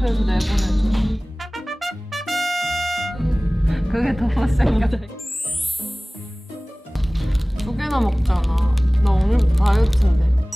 그래서 내보내줘. 그게 더 못생겼다. 두 개나 먹잖아. 나 오늘 다이어트인데.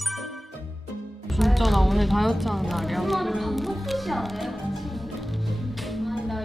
진짜 나 오늘 다이어트 하는 날이야.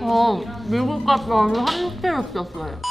저 미국 갔다 오면 한 k g 쪘어요.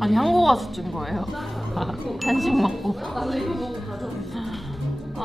아니 한국 와서 찐 거예요. 한식 먹고.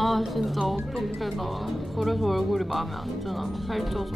아, 진짜 어떡해, 나. 그래서 얼굴이 마음에 안 드나. 살쪄서.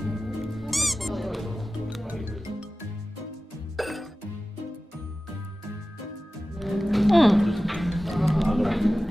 응.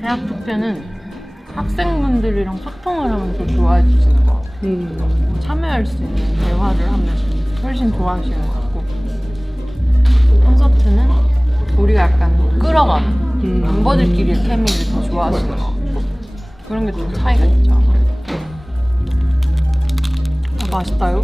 대학 축제는 학생분들이랑 소통을 하면 더 좋아해 주시는 것 같아요. 음. 참여할 수 있는 대화를 하면 훨씬 좋아하시는 것 같고 콘서트는 우리가 약간 끌어가는 음. 멤버들끼리의 케미를 더 좋아하시는 것 같고 그런 게 좀 차이가 있죠 아, 맛있다요?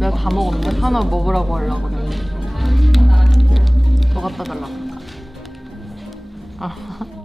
내가 다 먹었는데 하나 먹으라고 하려고 그랬는데 더 갖다 달라고? 아.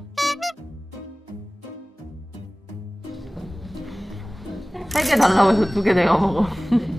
세개 달라고 해서 두 개 내가 먹어